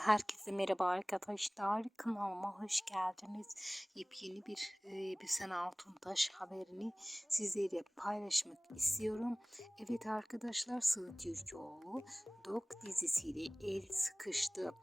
Herkese merhaba arkadaşlar. Kanalıma hoş geldiniz. Yepyeni bir e, bir sene Altuntaş haberini sizlerle paylaşmak istiyorum. Evet arkadaşlar Sıvı Türkoğlu Dok dizisiyle el sıkıştı.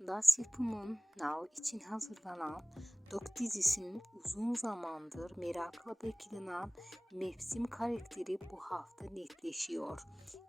Das yapımın Now için hazırlanan Dok dizisinin uzun zamandır merakla beklenen mevsim karakteri bu hafta netleşiyor.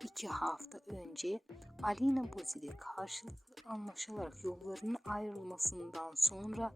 İki hafta önce Alina Boz karşılıklı anlaşılarak yollarının ayrılmasından sonra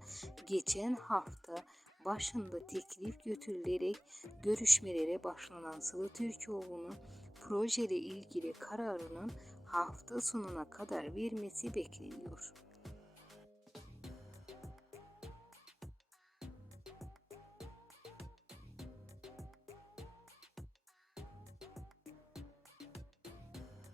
geçen hafta başında teklif götürülerek görüşmelere başlanan Sıla Türkoğlu'nun projeyle ilgili kararının hafta sonuna kadar vermesi bekleniyor.